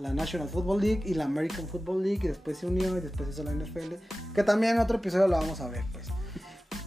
la National Football League y la American Football League y después se unió y después hizo la NFL, que también en otro episodio lo vamos a ver, pues.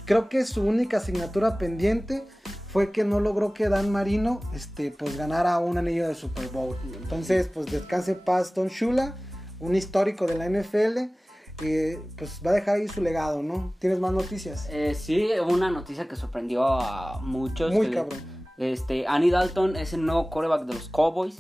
Creo que su única asignatura pendiente fue que no logró que Dan Marino este, pues ganara un anillo de Super Bowl. Entonces, pues descanse paz Don Shula, un histórico de la NFL, que pues va a dejar ahí su legado, ¿no? ¿Tienes más noticias? Eh, sí, una noticia que sorprendió a muchos. Muy cabrón. Este, Annie Dalton es el nuevo quarterback de los Cowboys.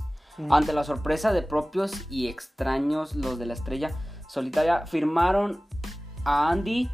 Ante la sorpresa de propios y extraños, los de la estrella solitaria firmaron a Andy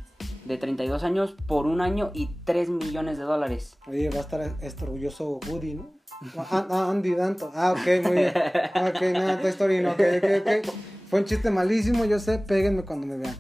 de 32 años por un año y 3 millones de dólares. Oye, va a estar este orgulloso Woody, ¿no? Ah, ah, Andy Danton. Ah, ok, muy bien. Ok, nada, Toy Story no, ok, ok, ok. Fue un chiste malísimo, yo sé, péguenme cuando me vean.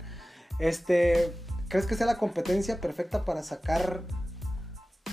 Este, ¿crees que sea la competencia perfecta para sacar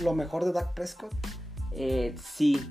lo mejor de Dak Prescott? Eh, sí,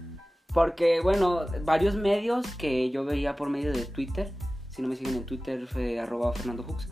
porque bueno, varios medios que yo veía por medio de Twitter, si no me siguen en Twitter, fue arroba Fernando Hooks.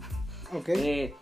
Ok. Eh,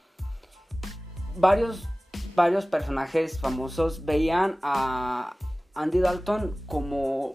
varios varios personajes famosos veían a Andy Dalton como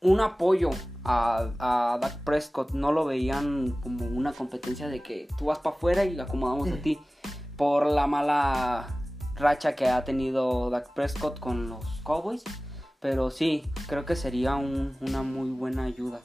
un apoyo a, a Dak Prescott. No lo veían como una competencia de que tú vas para afuera y acomodamos a ti. Por la mala racha que ha tenido Dak Prescott con los Cowboys. Pero sí, creo que sería un- una muy buena ayuda.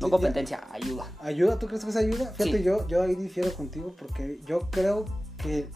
No competencia, ayuda. ¿Ayuda? ¿Tú crees que es ayuda? Fíjate, Sí. yo, yo ahí difiero contigo porque yo creo que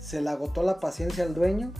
se le agotó la paciencia al dueño.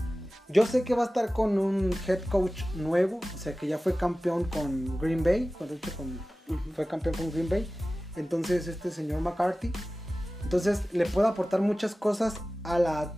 Yo sé que va a estar con un head coach nuevo, o sea que ya fue campeón con Green Bay, de hecho con, Ujú. fue campeón con Green Bay. Entonces este señor McCarthy, entonces le puede aportar muchas cosas a la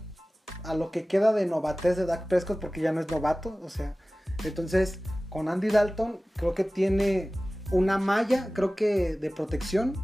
a lo que queda de novatez de Dak Prescott porque ya no es novato, o sea, entonces con Andy Dalton creo que tiene una malla, creo que de protección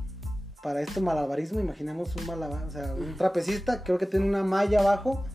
para este malabarismo, imaginemos un malabar, o sea, un trapecista, creo que tiene una malla abajo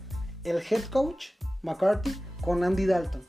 el head coach McCarthy con Andy Dalton.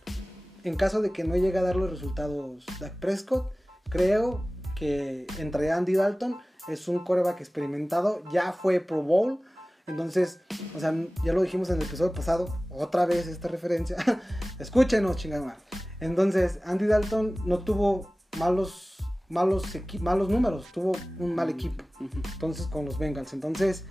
En caso de que no llegue a dar los resultados Dak Prescott, creo que entre Andy Dalton es un coreback experimentado, ya fue Pro Bowl, entonces, o sea, ya lo dijimos en el episodio pasado, otra vez esta referencia, escúchenos, chingada. Entonces, Andy Dalton no tuvo malos, malos, malos números, tuvo un mal equipo, entonces con los Bengals, entonces,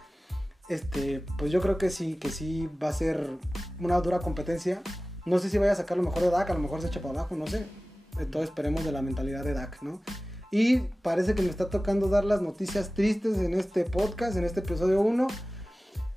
este, pues yo creo que sí, que sí va a ser una dura competencia. No sé si vaya a sacar lo mejor de Dak, a lo mejor se echa para abajo, no sé. Entonces esperemos de la mentalidad de Dak, ¿no? Y parece que me está tocando dar las noticias tristes en este podcast, en este episodio 1.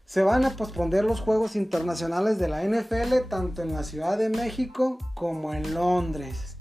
Se van a posponer los juegos internacionales de la NFL, tanto en la Ciudad de México como en Londres,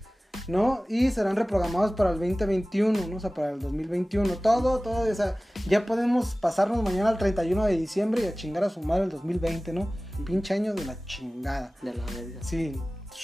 ¿no? Y serán reprogramados para el 2021, ¿no? O sea, para el 2021. Todo, todo, o sea, ya podemos pasarnos mañana al 31 de diciembre y a chingar a su madre el 2020, ¿no? Pinche año de la chingada. De la verga. Sí,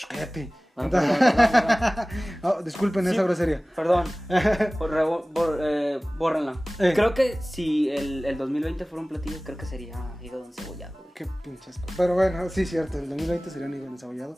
cállate. Ah. Oh, disculpen Sí. esa grosería. Perdón, Borre- bor- eh, bórrenla. Eh. Creo que si el, el 2020 fuera un platillo, creo que sería hígado encebollado. güey. Qué pinches. Pero bueno, sí, cierto, el 2020 sería un hígado encebollado.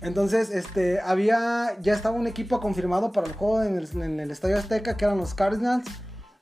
Entonces, este, había, ya estaba un equipo confirmado para el juego en el, Estadio Azteca, que eran los Cardinals.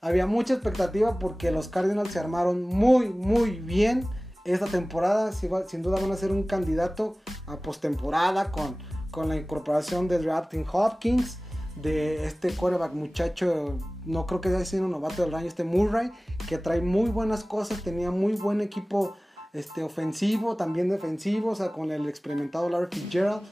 Había mucha expectativa porque los Cardinals se armaron muy, muy bien esta temporada. Sin duda van a ser un candidato a postemporada con, con la incorporación de Drafting Hopkins, de este quarterback muchacho, no creo que haya sido un novato del año, este Murray, que trae muy buenas cosas, tenía muy buen equipo este, ofensivo, también defensivo, o sea, con el experimentado Larry Fitzgerald.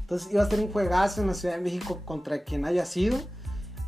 Entonces iba a ser un juegazo en la Ciudad de México contra quien haya sido.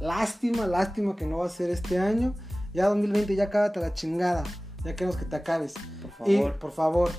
Lástima, lástima que no va a ser este año. Ya 2020, ya cábate la chingada. Ya queremos que te acabes. Por Y, favor. por favor.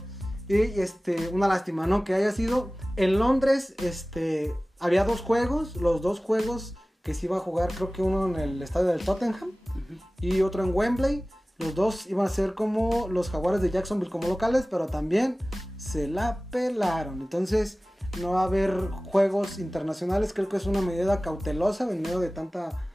Y este, una lástima, ¿no? Que haya sido. En Londres, este, había dos juegos. Los dos juegos que se iba a jugar, creo que uno en el estadio del Tottenham Ujú. y otro en Wembley. Los dos iban a ser como los jaguares de Jacksonville como locales, pero también se la pelaron. Entonces no va a haber juegos internacionales. Creo que es una medida cautelosa en medio de tanta,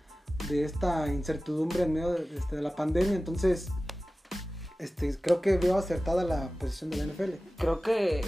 de esta incertidumbre en medio de, este, de la pandemia. Entonces, este, creo que veo acertada la posición de la NFL. Creo que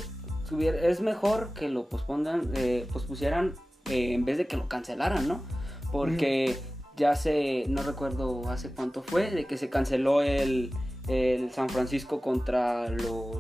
es mejor que lo pospongan, eh, pospusieran eh, en vez de que lo cancelaran, ¿no? Porque ya se, no recuerdo hace cuánto fue, de que se canceló el, el San Francisco contra los...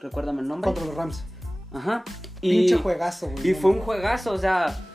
Recuérdame el nombre. Contra los Rams. Ajá. Pinche juegazo, güey. Y fue un juegazo, o sea,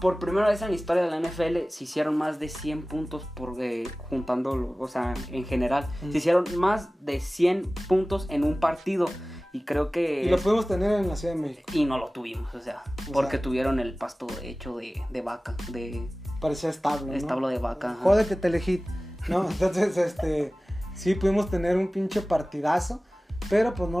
por primera vez en la historia de la NFL se hicieron más de 100 puntos por eh, juntándolo, o sea, en general. Mm. Se hicieron más de 100 puntos en un partido y creo que... Y lo podemos tener en la Ciudad de México. y no lo tuvimos, o sea, O porque sea- tuvieron el pasto hecho de, de vaca, de Parecía establo. ¿no? establo de vaca. Jódete, Telehit. ¿No? Entonces, este. Sí, pudimos tener un pinche partidazo. Pero pues no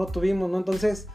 lo tuvimos, ¿no? Entonces,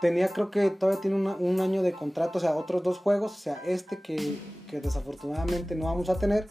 tenía, creo que todavía tiene una- un año de contrato. O sea, otros dos juegos. O sea, este que, que desafortunadamente no vamos a tener.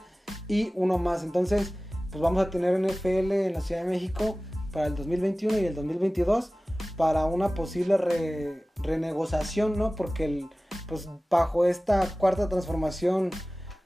Y uno más. Entonces, pues vamos a tener NFL en la Ciudad de México para el 2021 y el 2022 para una posible re- renegociación, ¿no? Porque el, pues bajo esta cuarta transformación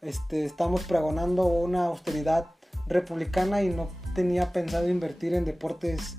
este, estamos pregonando una austeridad republicana y no tenía pensado invertir en deportes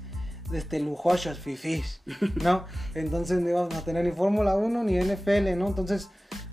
este, lujosos, fifís, ¿no? Entonces no íbamos a tener ni Fórmula 1 ni NFL, ¿no? Entonces,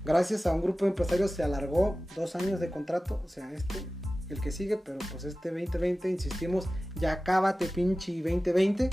gracias a un grupo de empresarios se alargó dos años de contrato, o sea, este, el que sigue, pero pues este 2020, insistimos, ya cábate pinche 2020.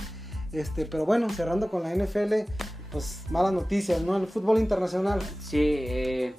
Este, pero bueno, cerrando con la NFL, pues malas noticias, ¿no? El fútbol internacional. Sí, eh,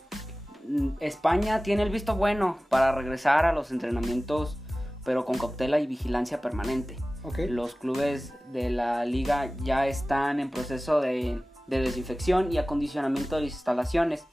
España tiene el visto bueno para regresar a los entrenamientos, pero con cautela y vigilancia permanente. Ok. Los clubes de la liga ya están en proceso de, de desinfección y acondicionamiento de las instalaciones.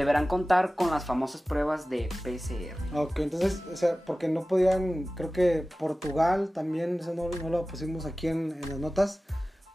Deberán contar con las famosas pruebas de PCR. Ok, entonces, o sea, porque no podían, creo que Portugal también, eso no, no lo pusimos aquí en, en las notas,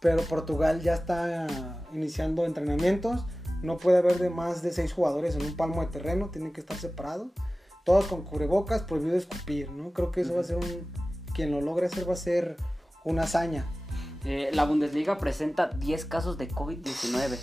pero Portugal ya está iniciando entrenamientos, no puede haber de más de seis jugadores en un palmo de terreno, tienen que estar separados, todos con cubrebocas, prohibido escupir, ¿no? Creo que eso va a ser un, quien lo logre hacer va a ser una hazaña. Eh, la Bundesliga presenta 10 casos de COVID-19,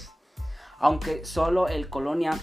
aunque solo el Colonia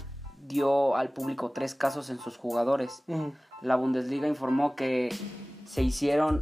dio al público 3 casos en sus jugadores. La Bundesliga informó que se hicieron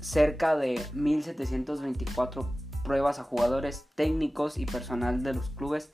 cerca de 1.724 pruebas a jugadores técnicos y personal de los clubes,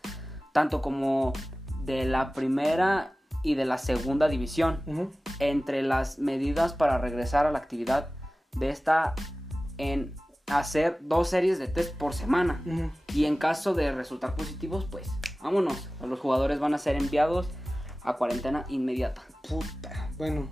tanto como de la primera y de la segunda división. Entre las medidas para regresar a la actividad de esta en hacer dos series de test por semana. Y en caso de resultar positivos, pues vámonos. Los jugadores van a ser enviados a cuarentena inmediata. Puta. Bueno,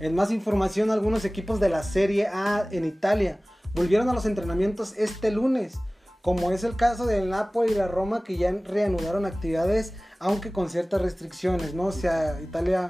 en más información, algunos equipos de la Serie A en Italia volvieron a los entrenamientos este lunes, como es el caso del Napoli y la Roma que ya reanudaron actividades, aunque con ciertas restricciones, ¿no? O sea, Italia,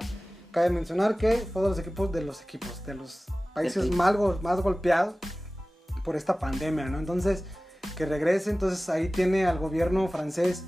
cabe mencionar que fue de los equipos, de los equipos, de los países más golpeados por esta pandemia, ¿no? Entonces, que regrese, entonces ahí tiene al gobierno francés,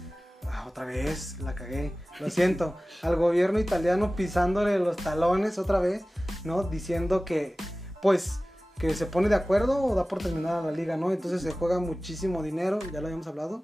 ah, otra vez, la cagué, lo siento, al gobierno italiano pisándole los talones otra vez, ¿no? Diciendo que, pues, que se pone de acuerdo o da por terminada la liga, ¿no? Entonces se juega muchísimo dinero, ya lo habíamos hablado.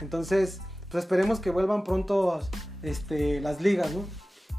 Entonces, pues esperemos que vuelvan pronto este, las ligas, ¿no?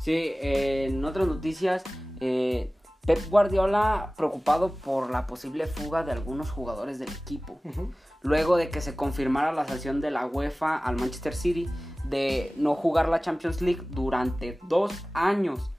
Sí, eh, en otras noticias, eh, Pep Guardiola preocupado por la posible fuga de algunos jugadores del equipo. Luego de que se confirmara la sanción de la UEFA al Manchester City de no jugar la Champions League durante dos años.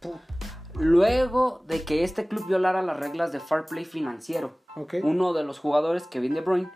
Luego de que este club violara las reglas de fair play financiero. Ok. Uno de los jugadores, Kevin De Bruyne,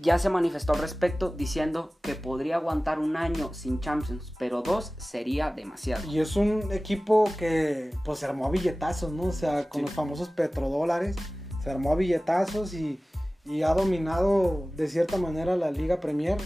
ya se manifestó al respecto diciendo que podría aguantar un año sin Champions, pero dos sería demasiado. Y es un equipo que pues se armó a billetazos, ¿no? O sea, con Sí. los famosos petrodólares, se armó a billetazos y, y ha dominado de cierta manera la Liga Premier.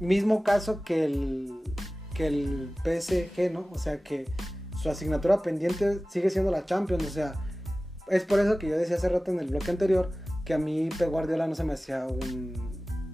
Mismo caso que el, que el PSG, ¿no? O sea, que su asignatura pendiente sigue siendo la Champions, o sea, es por eso que yo decía hace rato en el bloque anterior que a mí Pep Guardiola no se me hacía un,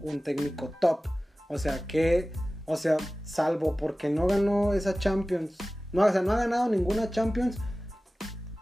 un técnico top. O sea, que, o sea, salvo porque no ganó esa Champions, no, o sea, no ha ganado ninguna Champions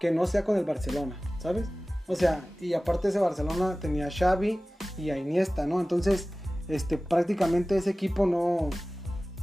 que no sea con el Barcelona, ¿sabes? O sea, y aparte ese Barcelona tenía a Xavi y a Iniesta, ¿no? Entonces, este, prácticamente ese equipo no,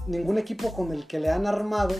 ningún equipo con el que le han armado,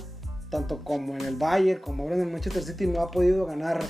tanto como en el Bayern, como ahora en el Manchester City, no ha podido ganar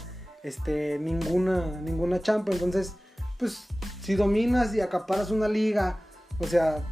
este, ninguna, ninguna Champions. Entonces, pues, si dominas y acaparas una liga, o sea,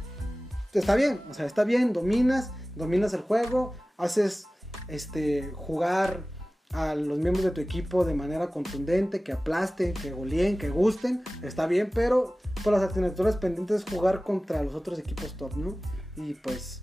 está bien, o sea, está bien, dominas, dominas el juego, haces este, jugar a los miembros de tu equipo de manera contundente, que aplasten, que goleen, que gusten, está bien, pero por las asignaturas pendientes es jugar contra los otros equipos top, ¿no? Y pues,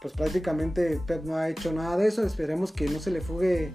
pues prácticamente Pep no ha hecho nada de eso, esperemos que no se le fugue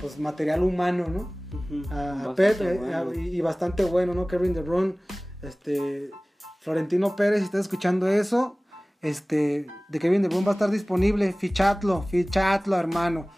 pues material humano, ¿no? A bastante Pep eh, bueno. y, y bastante bueno, ¿no? Kevin De Bruyne, este, Florentino Pérez, si estás escuchando eso, este, de Kevin De Bruyne va a estar disponible, fichatlo, fichatlo, hermano.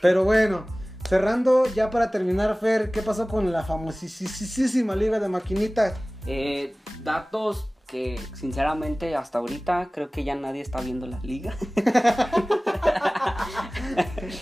Pero bueno, cerrando ya para terminar, Fer, ¿qué pasó con la famosísima liga de maquinitas? Eh, datos que sinceramente hasta ahorita creo que ya nadie está viendo la liga.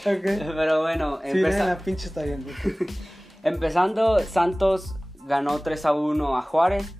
Ok. Pero bueno, Sí, la pinche está bien. ok. empezando, Santos ganó 3 a 1 a Juárez,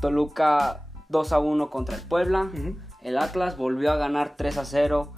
Toluca 2 a 1 contra el Puebla, Ujú. el Atlas volvió a ganar 3 a 0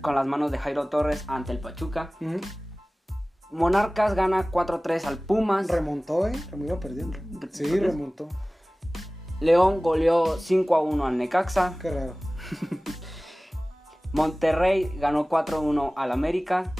con las manos de Jairo Torres ante el Pachuca. Ujú. Monarcas gana 4 a 3 al Pumas. Remontó, ¿eh? Remontó perdiendo. Sí, remontó. León goleó 5 a 1 al Necaxa. Qué raro. Monterrey ganó 4-1 al América.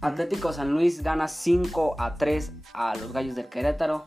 Atlético San Luis gana 5 a 3 a los Gallos del Querétaro.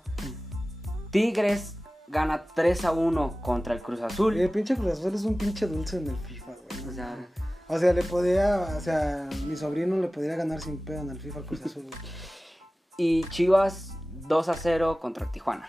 Tigres gana 3 a 1 contra el Cruz Azul. El pinche Cruz Azul es un pinche dulce en el FIFA, güey. O sea, O sea, le podía, o sea, mi sobrino le podría ganar sin pedo en el FIFA al Cruz Azul. y Chivas 2 a 0 contra Tijuana.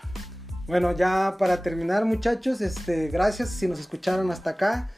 Bueno, ya para terminar, muchachos, este, gracias si nos escucharon hasta acá.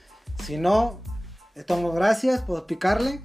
Si no, tomo gracias por picarle.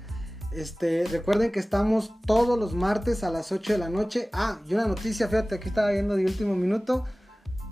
Este, recuerden que estamos todos los martes a las 8 de la noche. Ah, y una noticia, fíjate, aquí estaba viendo de último minuto.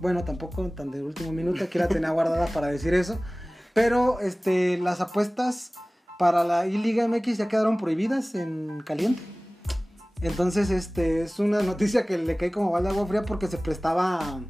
Bueno, tampoco tan de último minuto, aquí la tenía guardada para decir eso. Pero este, las apuestas para la I-Liga MX ya quedaron prohibidas en caliente. Entonces, este, es una noticia que le cae como balde de agua fría porque se prestaba a,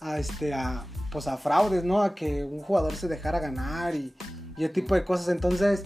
a, este, a, pues a fraudes, ¿no? A que un jugador se dejara ganar y, y ese tipo de cosas. Entonces,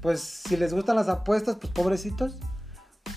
pues si les gustan las apuestas, pues pobrecitos,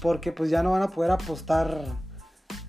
porque pues ya no van a poder apostar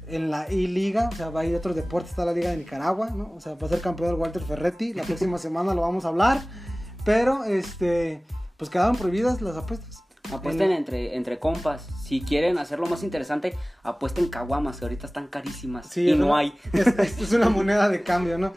en la I-Liga, o sea, va a ir otros deportes, está la Liga de Nicaragua, ¿no? O sea, va a ser campeón el Walter Ferretti, la próxima semana lo vamos a hablar, pero, este, pues quedaron prohibidas las apuestas. Apuesten En- entre, entre compas. Si quieren hacerlo más interesante, apuesten caguamas, que ahorita están carísimas. Sí, y no una- hay. Es, es- una moneda de cambio, ¿no?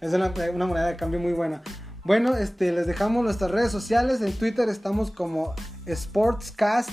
Es una, una moneda de cambio muy buena. Bueno, este, les dejamos nuestras redes sociales. En Twitter estamos como Sportscast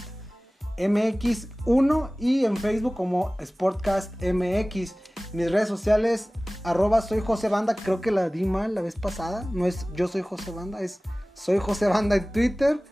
MX1 y en Facebook como Sportcast MX. Mis redes sociales, arroba soy José Banda, creo que la di mal la vez pasada. No es yo soy José Banda, es soy José Banda en Twitter.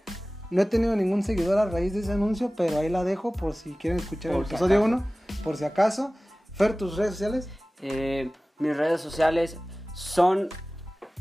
No he tenido ningún seguidor a raíz de ese anuncio, pero ahí la dejo por si quieren escuchar Por el si episodio acaso. 1, por si acaso. Fer, tus redes sociales. Eh, mis redes sociales son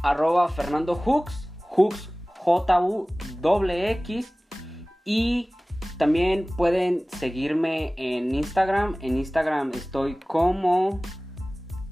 arroba Fernando Hooks, Hooks J-U-X y también pueden seguirme en Instagram. En Instagram estoy como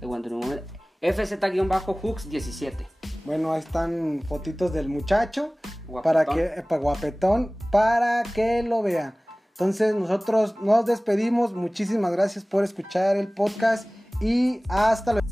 aguanta un momento, FZ-Hooks17. Bueno, ahí están fotitos del muchacho Guapetón. para que eh, pa- guapetón para que lo vean. Entonces, nosotros nos despedimos. Muchísimas gracias por escuchar el podcast y hasta luego.